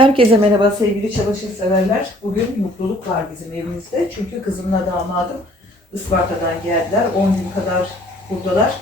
Herkese merhaba sevgili çalışır severler. Bugün mutluluk var bizim evimizde. Çünkü kızımla damadım Isparta'dan geldiler. 10 gün kadar buradalar.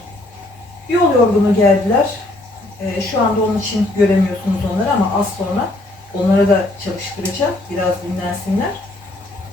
Yol yorgunu geldiler. Ee, şu anda onun için göremiyorsunuz onları ama az sonra onlara da çalıştıracağım. Biraz dinlensinler.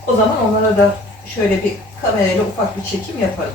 O zaman onlara da şöyle bir kamerayla ufak bir çekim yaparım.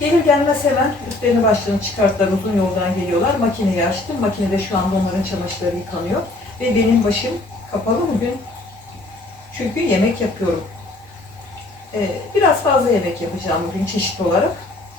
Gelir gelmez hemen üstlerini başlarını çıkarttılar. Uzun yoldan geliyorlar. Makineyi açtım. Makinede şu anda onların çamaşırları yıkanıyor. Ve benim başım kapalı bugün. Çünkü yemek yapıyorum. Ee, biraz fazla yemek yapacağım bugün çeşit olarak.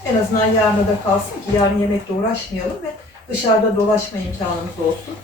En azından yarına da kalsın ki yarın yemekle uğraşmayalım ve dışarıda dolaşma imkanımız olsun.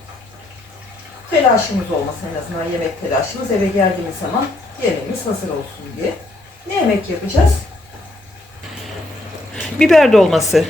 Telaşımız olmasın en azından yemek telaşımız. Eve geldiğimiz zaman yemeğimiz hazır olsun diye. Ne yemek yapacağız? Biber dolması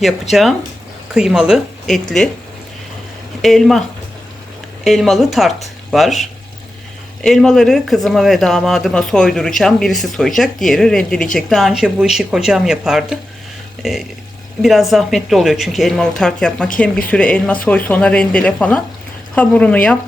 yapacağım. Kıymalı, etli. Elma. Elmalı tart var. Elmaları kızıma ve damadıma soyduracağım. Birisi soyacak, diğeri rendeleyecek. Daha önce bu işi kocam yapardı. Ee, biraz zahmetli oluyor çünkü elmalı tart yapmak. Hem bir süre elma soy sonra rendele falan. Hamurunu yap.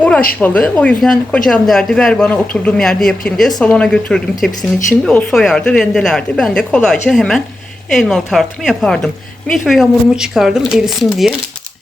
Uğraşmalı. O yüzden kocam derdi ver bana oturduğum yerde yapayım diye salona götürdüm tepsinin içinde. O soyardı, rendelerdi. Ben de kolayca hemen elmalı tartımı yapardım. Milföy hamurumu çıkardım erisin diye.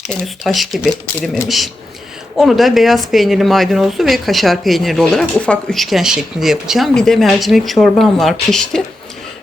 Henüz taş gibi erimemiş. Onu da beyaz peynirli maydanozlu ve kaşar peynirli olarak ufak üçgen şeklinde yapacağım. Bir de mercimek çorbam var pişti.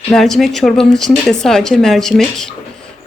Mercimek çorbamın içinde de sadece mercimek,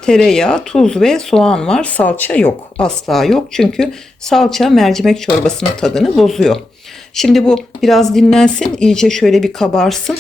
tereyağı, tuz ve soğan var. Salça yok. Asla yok. Çünkü salça mercimek çorbasının tadını bozuyor. Şimdi bu biraz dinlensin. iyice şöyle bir kabarsın.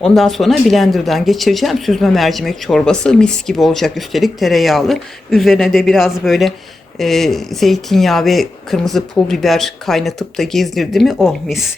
Ondan sonra blenderdan geçireceğim. Süzme mercimek çorbası mis gibi olacak. Üstelik tereyağlı. Üzerine de biraz böyle e, zeytinyağı ve kırmızı pul biber kaynatıp da gezdirdi mi oh mis.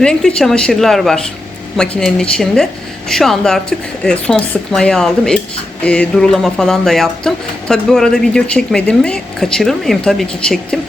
Renkli çamaşırlar var makinenin içinde. Şu anda artık e, son sıkmayı aldım. Ek e, durulama falan da yaptım. Tabi bu arada video çekmedim mi? Kaçırır mıyım? Tabii ki çektim.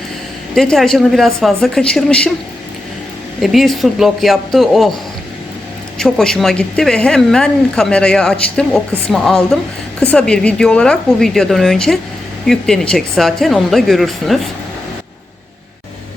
Deterjanı biraz fazla kaçırmışım. E, bir su blok yaptı. Oh çok hoşuma gitti ve hemen kameraya açtım. O kısmı aldım. Kısa bir video olarak bu videodan önce yüklenecek zaten. Onu da görürsünüz.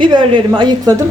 Biberlerimi ayıkladım.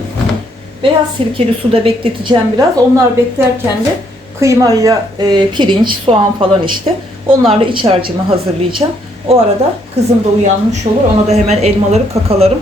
Beyaz sirkeli suda bekleteceğim biraz. Onlar beklerken de kıymayla e, pirinç, soğan falan işte. Onlarla iç harcımı hazırlayacağım. O arada kızım da uyanmış olur. Ona da hemen elmaları kakalarım.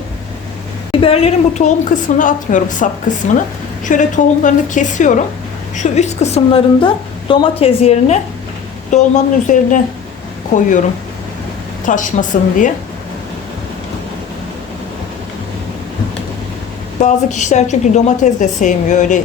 Biberlerin bu tohum kısmını atmıyorum, sap kısmını. Şöyle tohumlarını kesiyorum. Şu üst kısımlarında domates yerine dolmanın üzerine koyuyorum. Taşmasın diye. Bazı kişiler çünkü domates de sevmiyor öyle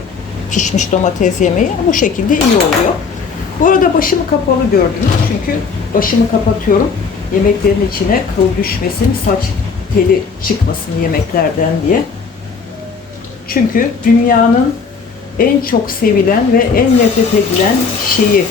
pişmiş domates yemeği. Bu şekilde iyi oluyor. Bu arada başımı kapalı gördüm. Çünkü başımı kapatıyorum. Yemeklerin içine kıl düşmesin, saç teli çıkmasın yemeklerden diye. Çünkü dünyanın en çok sevilen ve en nefret edilen şeyi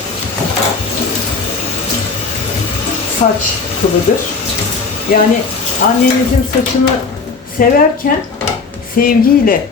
saç kılıdır. Yani annenizin saçını severken sevgiyle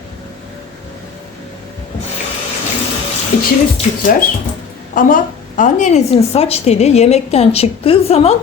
içiniz titrer. Ama annenizin saç teli yemekten çıktığı zaman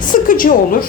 sıkıcı olur.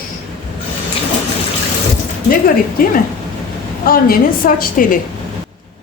Ne garip değil mi? Annenin saç teli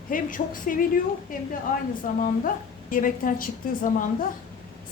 hem çok seviliyor hem de aynı zamanda yemekten çıktığı zaman da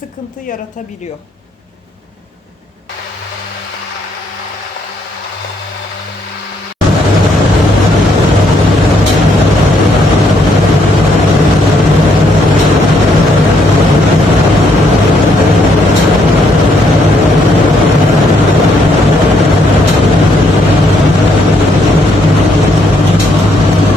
sıkıntı yaratabiliyor.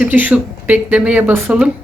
Şimdi şu beklemeye basalım.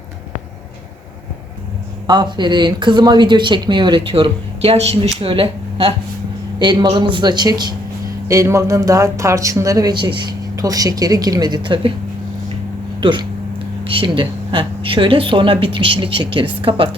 Aferin. Kızıma video çekmeyi öğretiyorum. Gel şimdi şöyle. Heh. Elmalımızı da çek. Elmalının daha tarçınları ve ce- toz şekeri girmedi tabi. Dur. Şimdi. Heh. Şöyle sonra bitmişini çekeriz. Kapat.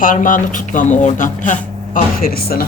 Parmağını tutmama oradan. Heh. Aferin sana.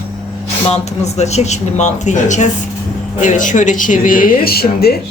Mantımızı da çek. Şimdi mantı Evet. yiyeceğiz. Evet şöyle çevir. Şimdi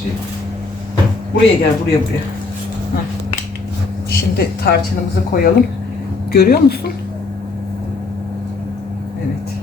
buraya gel buraya buraya. Şimdi tarçınımızı koyalım. Görüyor musun? Evet.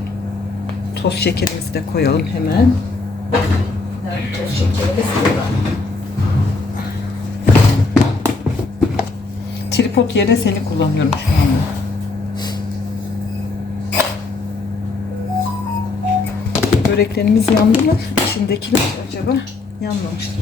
Toz şekerimizi de koyalım hemen. Nerede toz şekerimiz? Burada. Tripod yerine seni kullanıyorum şu anda. Böreklerimiz yandı mı? İçindekiler acaba yanmamıştır.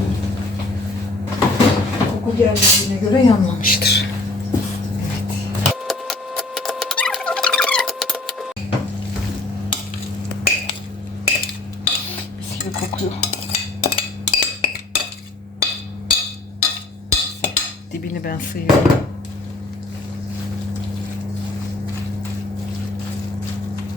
Koku gelmediğine göre yanmamıştır. Evet. Mis kokuyor. Dibini ben sıyıyorum.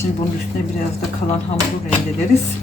Şimdi bunun üstüne biraz da kalan hamuru rendeleriz.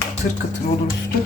Kıtır kıtır olur üstü.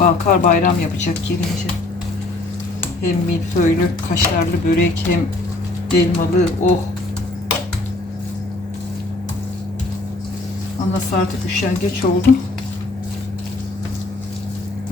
Balkar bayram yapacak gelince. Hem milföylü, kaşarlı börek hem elmalı. Oh! Anası artık üşengeç oldu.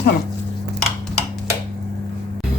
Tamam.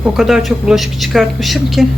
O kadar çok bulaşık çıkartmışım ki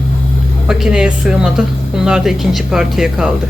makineye sığmadı. Bunlar da ikinci partiye kaldı.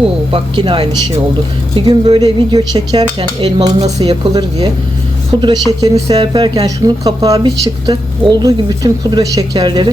Oo, bak yine aynı şey oldu. Bir gün böyle video çekerken elmalı nasıl yapılır diye pudra şekerini serperken şunun kapağı bir çıktı. Olduğu gibi bütün pudra şekerleri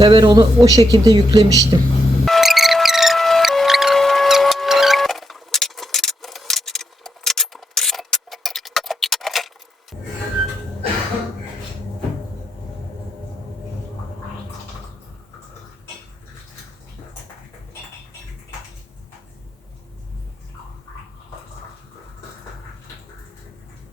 ve ben onu o şekilde yüklemiştim.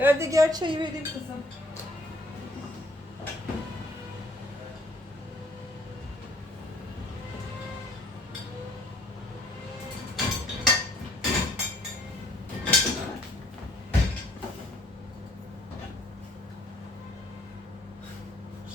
Gel çayı vereyim kızım.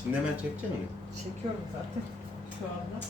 Şimdi hemen çekecek misin? Çekiyorum zaten şu anda.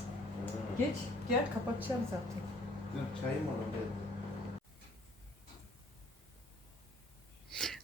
Geç gel kapatacağım zaten. Dur çayım var orada.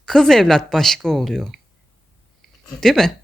Kız evlat başka oluyor. Değil mi?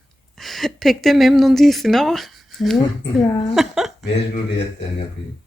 Pek de memnun değilsin ama. Yok ya. Mecburiyetten yapayım.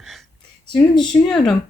Şimdi düşünüyorum.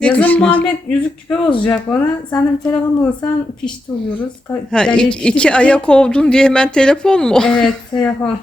Ne Yazın düşünüyorsun? Muhammed yüzük küpe bozacak bana. Sen de bir telefon alırsan pişti oluyoruz. Ka- Ha, yani iki, pişti iki pişti. aya kovdun diye hemen telefon mu? Evet telefon.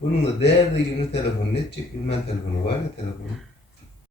Bunun da değerli günü telefonu. Ne bilmem telefonu var ya telefonu.